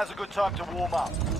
Now's a good time to warm up.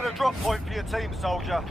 Set a drop point for your team, soldier.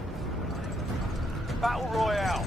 Battle Royale.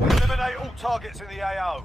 Eliminate all targets in the AO.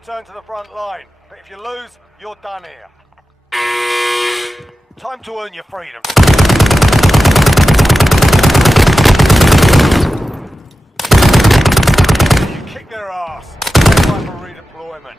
Return to the front line. But if you lose, you're done here. Time to earn your freedom. You kick their ass. Time for redeployment.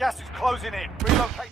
Gas is closing in. Relocate.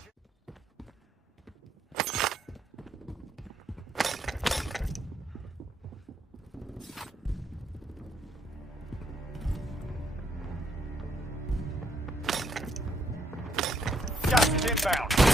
Gas is inbound.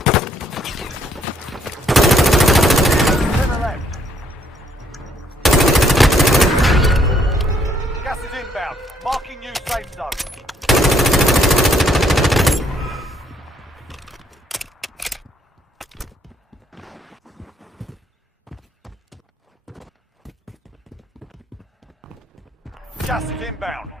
Gas inbound.